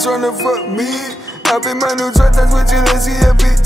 tryna fuck me. I've been my new truck, that's what you a bit.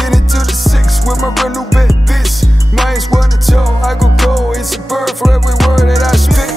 Get into the six with my brand new bad bitch. Mine's one to toe, I go go. It's a bird for every word that I spit.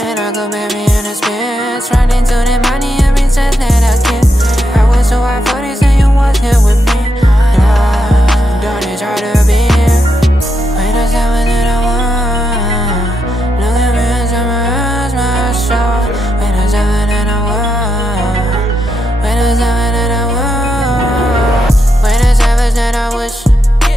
And I go baby in the spins, running to the money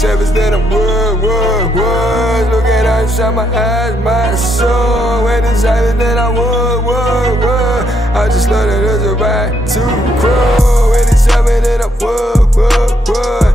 The that I was, was, was. Look at her inside my eyes, my soul. The savage that I was, was, was. I just love that there's a right to grow. The savage that I was, was, was.